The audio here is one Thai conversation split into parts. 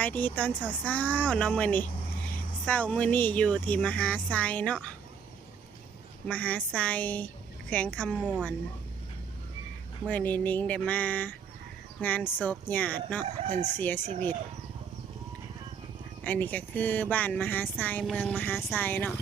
สบายดีตอนเช้าๆเนาะมือนี้เช้ามือนี้อยู่ที่มหาไซเนาะมหาไซแขวงคำมวนมือนี้นิ้งได้มางานศพญาติเนาะเพิ่นเสียชีวิต อันนี้ก็คือบ้านมหาไซเมืองมหาไซเนาะ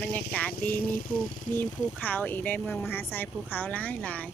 บรรยากาศดีมีภูมีภูเขาอีกได้เมืองมหาไซภูเขาหลายหลาย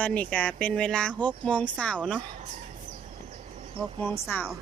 ตอนนี้ก็เป็นเวลาหกโมงเสาร์เนาะหกโมงเสาร์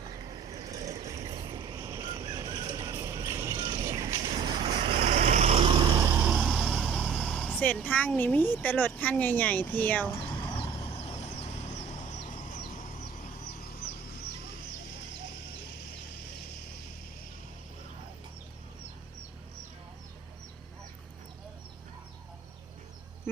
เส้นทางนี้มีแต่รถคันใหญ่ ๆ เที่ยว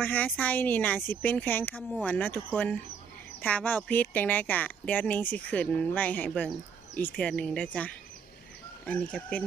มหาไซนี่น่าสิเป็นแข้งขมวนเนาะทุกคนถ้าว่าพิษจังได้กะ เดี๋ยวนิ้งสิขึ้นไว้ให้เบิ่งอีกเทื่อหนึ่งเด้อจ้ะ อันนี้ก็เป็น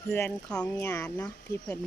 เพื่อนของญาติเนาะที่เพิ่น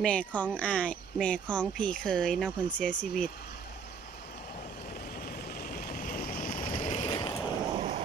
แม่ของอาย แม่ของพี่เคยเนาะเพิ่นเสียชีวิต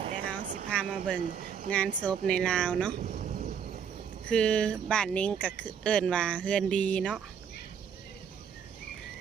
เดี๋ยวสิพามาเบิ่งงานศพในลาวเนาะคือบ้านนิ้งก็คือเอิ้นว่าเฮือนดีเนาะ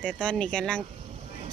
แต่ตอนนี้กำลัง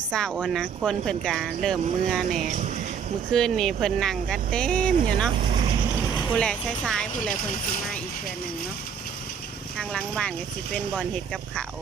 เศร้าอะนะ คนเพิ่นกะเริ่มเมื่อแน่เมื่อคืนนี้เพิ่นนั่งกันเต็มอยู่เนาะผู้แลซ้ายๆผู้แลเพิ่นสิมาอีกเทือหนึ่งเนาะทางหลังบ้านก็สิเป็นบอนเห็ดกับเขาว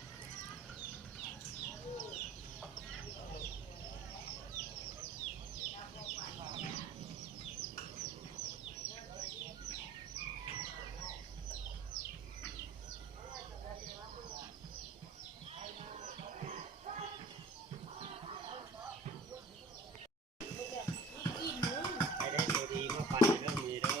ไปได้ตัวดีมาปั่นเรื่องนี้เด้อ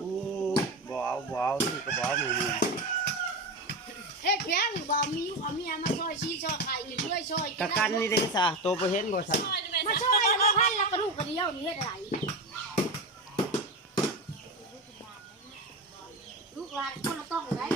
โอ้บ่เอาบ่เอานี่ก็บ่เอาหมู่นี่ เฮ็ดเพียงบ่มีเอาเมียมาช่วยชี้ช่วยไก่หรือช่วยช่วย กะกันนี่เด้ซะตัวบ่เห็นบ่ซั่นมาช่วยแล้วให้แล้วกระดูกกระเดียวนี่เฮ็ดอะไรลูกหลานคนละต้องได้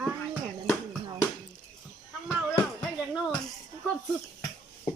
อ้ายเนี่ยมันถึงเขาทั้งเมาเหล้าทั้งจะนอนครบชุด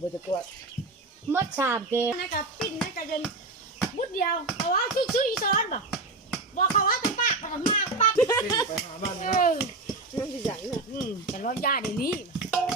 บ่จะกวดมดสามเกมนั่นก็ปิ้นนั่นก็ยันบุดเดียวเอาว่าชื่อชื่ออีซ้อนบ่บอกเขาว่าจะปากมันมากปั๊บเอออืม แต่รอบยาเดี๋ยวนี้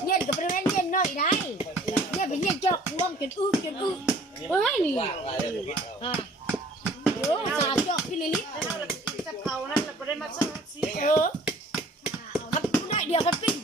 เย็นกับบริเวณเย็นหน่อยได้เย็นไปเย็นจอกลงจนอึจนอึเฮ้ยนี่อ่าโอ้สามจอกพี่ลิลิจะเขานั่นแหละบ่ได้มาซื้อสิเออครับได้เดียวกันปิ้น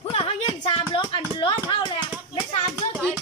เพื่อให้เย็นสามล้ออันล้อเท่าแล้วได้สามเสื้อกิน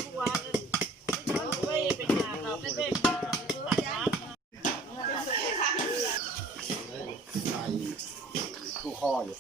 คู่คออยู่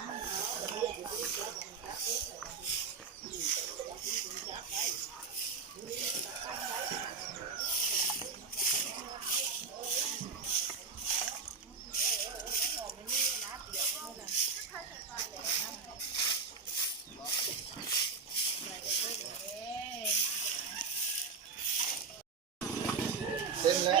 เส้นแล้ว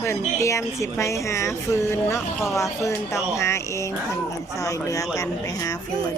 เพิ่นเตรีย มสิไปหาฟืนเนาะเพราะว่าฟืนต้องหาเองเพิ่นก็ซอยเหลือกันไปหาฟืน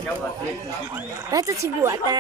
แล้วจะชิบวแต่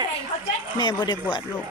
แม่บ่ได้บวชลูก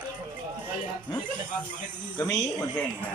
ก็มีคนแข่งนะ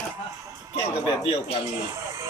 แข่งกันแบบเดียวกัน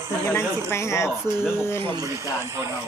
เพิ่นกำลังสิไปหาฟืเรื่องของนความบริการคนเรา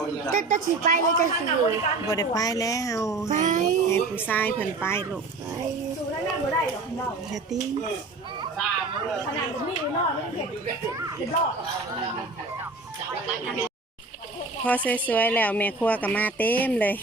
บริการจะจะชิไปเลยจะชิบบ่ได้ไปแล้วให้ให้ผู้ชายเพิ่นไปลูกไปดูแล้วนั่งบ่ได้หรอกเราเฮ็ดติขนาดผมมีอยู่นอกเห็นเห็นรอด พอสวยๆแล้วแม่ครัวก็มาเต็มเลย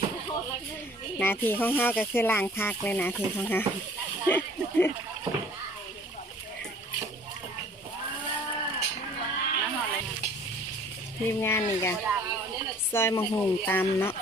นาทีของเฮาก็คือล้างผักเลยนาทีของเฮาทีมงานนี่กันซอยมะฮุงตำเนาะ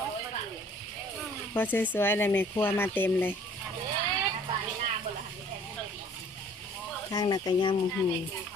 พอสวยๆเลยแม่ครัวมาเต็มเลย ทางนักกะยำมะฮุง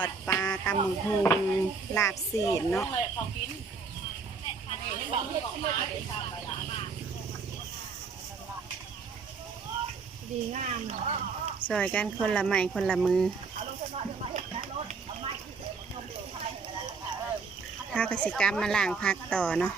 อดปลาตำมะฮุงลาบสีนเนาะดีงามซอยกันคนละไม้คนละมือข้าวกสิกรรมมาล้างพักต่อเนาะ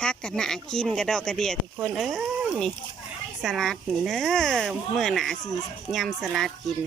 พักกันหนากินกระดอกกระเดียทุกคน เอ้ยนี่ ลัดนี่เด้อเมื่อหนาสียำสลัดกิน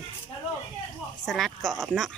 สลัดกรอบเนาะ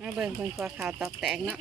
มาเบิ่งคนครัวขาวตอกแตกเนาะ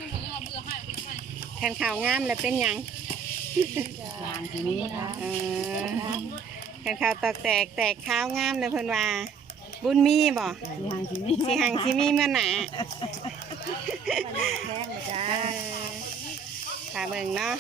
แทนข่าวงามแล้วเป็นหยังงานทีนี้นะเออแทนข่าวตอกแตกแตกข้าวงามเลยเพิ่นว่า บุญมีบ่งานทีนี้สิหังสิมีเมื่อหนาแพงเลยจ้าเออขาเบิ่งเนาะ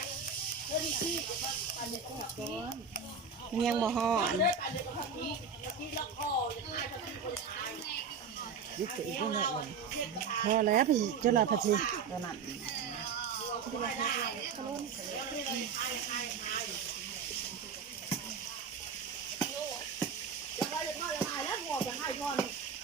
ยังบ่ฮ้อนยึดถือก็หมดเลยพอแล้วพี่เจ้าลาพัชีตอนนั้น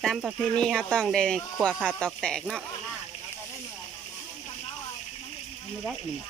ตามประเพณีเขาต้องได้ขัวข้าวตอกแตกเนาะไม่ได้อีก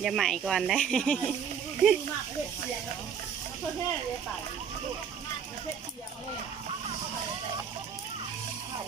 อย่าใหม่ก่อนได้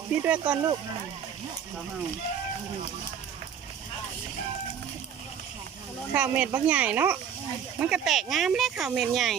พี่ด้วยก่อนลูกข้าวเม็ดบักใหญ่เนาะ มันก็แตกงามเลยข้าวเม็ดใหญ่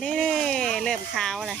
เด้เริ่มขาวอะไร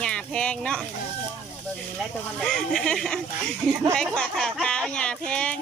หญ้าแพงเนาะเบิ่งแล้วตัวมันเลยไปขวาขาวขาวหญ้าแพง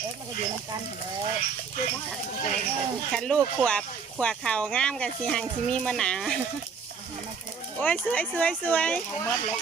เอ๊ะมันก็อยู่ในกันแล้วคันลูกขวบขวบขาวงามกันสิหังสิมีมาหนาว โอ้ยสวยสวยสวยหมดเลย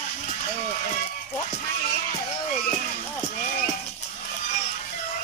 เออเออพวกมันแล้วเออยังออกแล้ว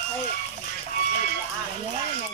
เฮ้ยเนื้อมั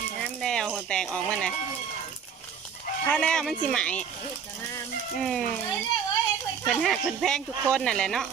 นน้ำแล้วหัวแตกออกมาเลยพอแล้วมันสิไหมอืมเพิ่นหักเพิ่นแพงทุกคนนั่นแหละเนาะ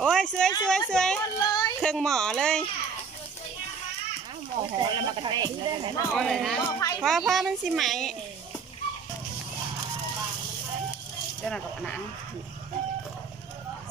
โอ้ยสวยสวยสวยเครื่องหมอเลยโอ้โหแล้วมันกระแทกเลยนะพอพอมันสิไหมเจ้าหน้ากับหนัง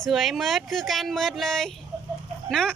สวยเมิดคือการเมิดเลย เนาะ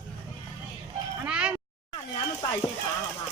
อันนั้นน้ำมันใส่สีฟ้าออกมา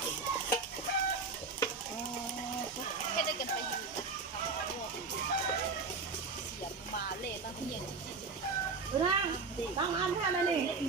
ต้องอันท่านั่นนี่เล็ก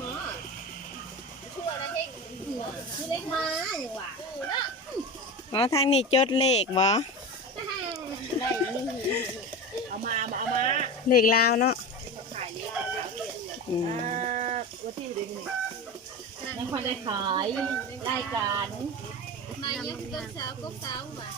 มาอย่างว่าอ๋อทางนี้จดเลขบ่เอามาเอามาเลขลาวเนาะอืมวัที่เด็กนี่ไม่ค่อยได้ขายรายการ มาเยอะก็สาวก็สาวมา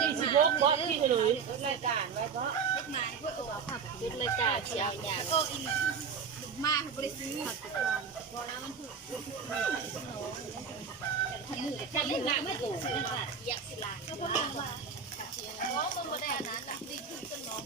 ที่สิบหกบอสที่เลยรายการไว้ก็เล็กมาเพื่อตัวผักเป็นรายการเชียงอย่างโอ้อีกมาบริซื้อผักทุกวันพอน้ำมันถูกขันหมูจะเล่นน้ำไม่ถูกอยากสิลาก็เพราะว่าน้องมันไม่ได้อันนั้นดีขึ้นจนน้อง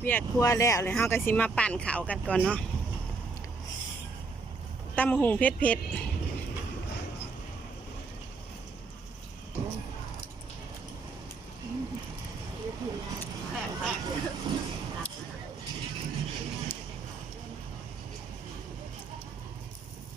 เวียกครัวแล้วเลยเฮาก็สิมาปั่นข้าวกันก่อนเนาะตำบักหุงเผ็ดเผ็ด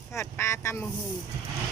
ไฟ อดปลาตำมะฮู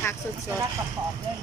ผัก สดรักระป๋องด้วย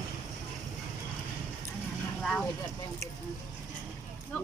เราเดือดแปงเป็ด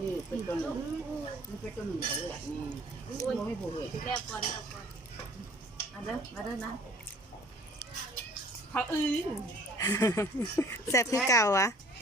นี่เป็นตัวหนึ่งนี่เป็นตัวหนึ่งเขาเลยนี่ไม่ผูกเลยแล้ก่อนแล้ก่อนอันเด้อมาเด้อนะเขาอื้อแซ่บคือเก่าวะแ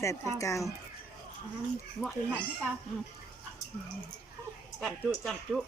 ซ่บคือเก่าเหมาะเป็นหมันที่เก่าจับจุจับจุ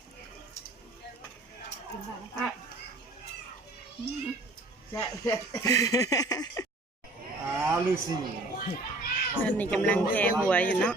อ้าวลูซี่ตอนนี้กำลังแทหัวอยู่เนาะ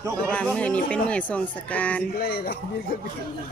เพราะว่ามือนี้เป็นมือทรงสการเล่เรา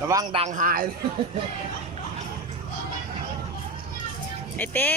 ระวังดังหายไอเต้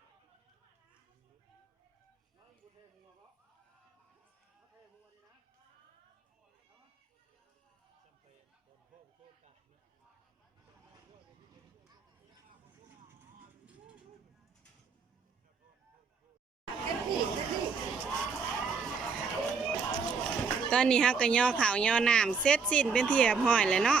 ตอนนี้ฮักก็ย่อขาวย่อน้ำเสร็จสิ้นเป็นที่เรียบร้อยแล้วเนาะ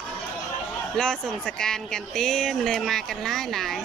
รอส่งสการกันเต็มเลยมากันหลายหลาย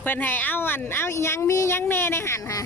เพิ่นให้เอาอันเอายังมียังแน่ในหันค่ะ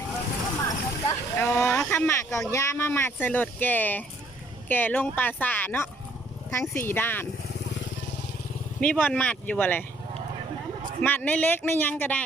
อ๋อข้าหมากกอกยามาหมัดสลดแก่ แก่ลงปราสาเนาะทั้งสี่ด้าน มีบอลหมัดอยู่บ่เลยหมัดในเล็กในยังก็ได้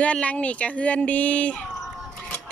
ฮือนหลังนี่ก็เฮือนดี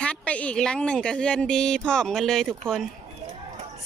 ทัดไปอีกหลังหนึ่งก็เฮือนดีพร้อมกันเลยทุกคน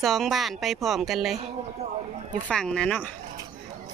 สองบ้านไปพร้อมกันเลย อยู่ฝั่งนะเนาะ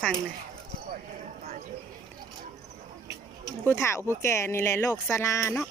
ฝั่งนะผู้เฒ่าผู้แก่นี่แหละโลกสลาเนาะ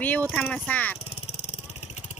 วิวธรรมศาสตร์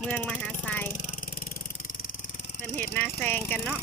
เมืองมหาไซเป็นเห็ดนาแซงกันเนาะ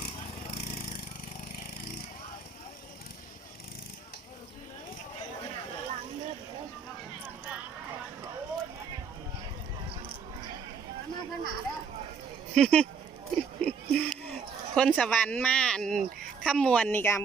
คนสวรรค์มาอันข้ามวนนี่กั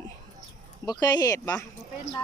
บ่เคยเห็ดบ่เป็นไร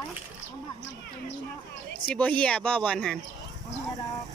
เอาหมักน้ำเป็นนี้เนาะสิบ่เฮียบ่บอลหันเอาเฮียดอก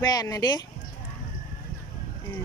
แว่นนะเดิอืม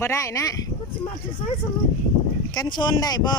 บ่ได้นะ สิมาสิใช้สนุกกันชนได้บ่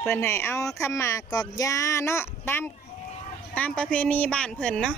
เพิ่นให้เอาคำหมากอกยาเนาะตามตามประเพณีบ้านเพิ่นเนาะ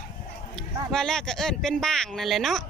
ว่าแล้วก็เอิ้นเป็นบ้างนั่นแหละเนาะ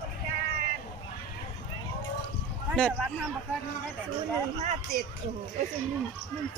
รถวัดน้ำบักนี้ได้แบบนี้หนึ่งห้าเจ็ด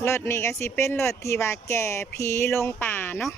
รถนี่ก็สิเป็นรถที่ว่าแก่ผีลงป่าเนาะ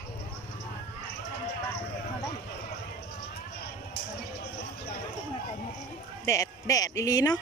แดดแดดอีลีเนาะ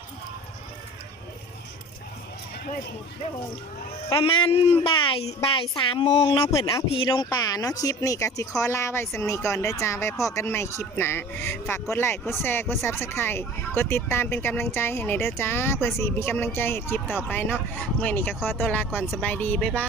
ประมาณบ่ายบ่ายสามโมงเนาะเพิ่นเอาผีลงป่าเนาะคลิปนี้ก็สิขอลาไว้สำนีก่อนเด้อจ้าไว้พอกันใหม่คลิปหนาฝากกดไลค์กดแชร์กดซับสไครต์กดติดตามเป็นกำลังใจให้ในเด้อจ้าเพื่อสิมีกำลังใจเฮ็ดคลิปต่อไปเนาะเมื้อนี้ก็ขอตัวลาก่อนสบายดีบ๊ายบาย